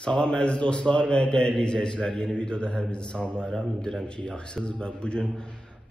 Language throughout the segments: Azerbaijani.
Salam əziz dostlar və dəyərli izləyicilər. Yeni videoda hər birinizi salamlayıram. Ümid ki, yaxşısınız və bu gün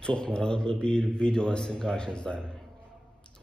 çox maraqlı bir videola sizin qarşınızdayım.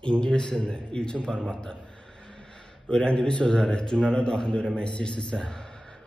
İngilis dilini ilkin formatda öyrəndiyiniz sözləri, cümlələr daxilində öyrənmək istəyirsinizsə,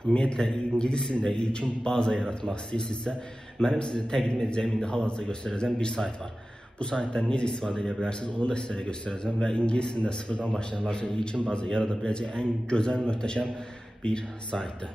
ümumiyyətlə ingilis dilində ilkin baza yaratmaq istəyirsinizsə, mənim sizə təqdim edəcəyim indi hal-hazırda göstərəcəyim bir sayt var. Bu saytdan necə istifadə edə bilərsiniz, onu da sizə göstərəcəm və ingilis dilində sıfırdan başlayanlar üçün ilkin baza yarada biləcək ən gözəl, möhtəşəm bir saytdır.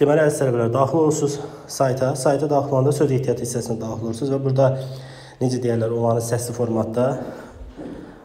Deməli, əziz tələbələr, daxil olursunuz sayta. Sayta daxil olanda söz ehtiyatı hissəsinə daxil olursunuz və burada necə deyərlər, olanı səsli formatda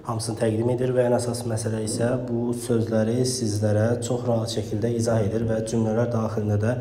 hamısını təqdim edir və ən əsas məsələ isə bu sözləri sizlərə çox rahat şəkildə izah edir və cümlələr daxilində də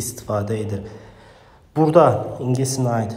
istifadə edir. Burada ingilisinə aid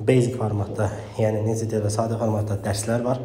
basic formatda, yəni necə deyirlər, sadə formatda dərslər var.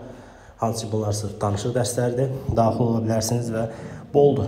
Hansı ki, bunlar sırf danışıq dərsləridir. Daxil ola bilərsiniz və boldur.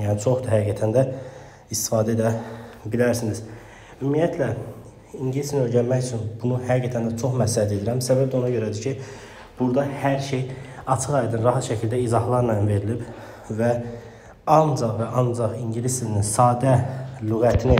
Yəni çoxdur həqiqətən də istifadə edə bilərsiniz. Ümumiyyətlə ingilis dilini öyrənmək üçün bunu həqiqətən də çox məsləhət edirəm. Səbəb də ona görədir ki, burada hər şey açıq-aydın, rahat şəkildə izahlarla verilib və ancaq və ancaq ingilis dilinin sadə lüğətini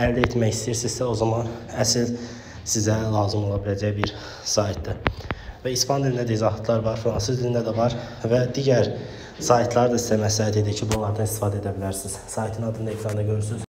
əldə etmək istəyirsinizsə, o zaman əsl sizə lazım ola biləcək bir saytdır və ispan dilində də izahatlar var, fransız dilində də var və digər saytlar da sizə məsləhət edir ki, bunlardan istifadə edə bilərsiniz. Saytın adını da ekranda görürsünüz.